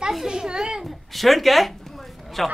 Das ist schön. Schön, gell? Schau,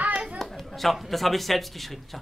schau, das habe ich selbst geschrieben. Schau.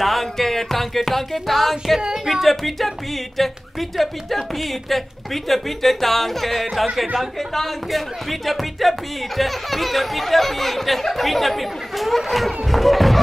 Danke, danke, danke, danke. Bitte, bitte, bitte. Bitte, bitte, bitte. Bitte, bitte, danke. Danke, danke, danke. Bitte, bitte, bitte. Bitte, bitte, bitte. Bitte, bitte.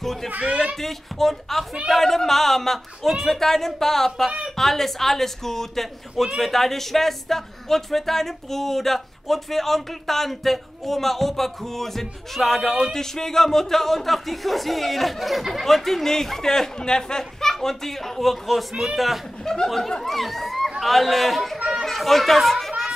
Gute für dich und auch für deine Mama und für deinen Papa. Alles, alles Gute. Und für deine Schwester und für deinen Bruder und für Onkel, Tante, Oma, Opa, Cousin, Schwager und die Schwiegermutter und auch die Cousine und die Nichte, Neffe und die Urgroßmutter und alle und das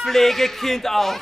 Pflegekind auch.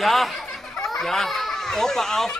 Ja, ja, Opa auch.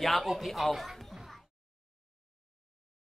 Ja, Opi auch.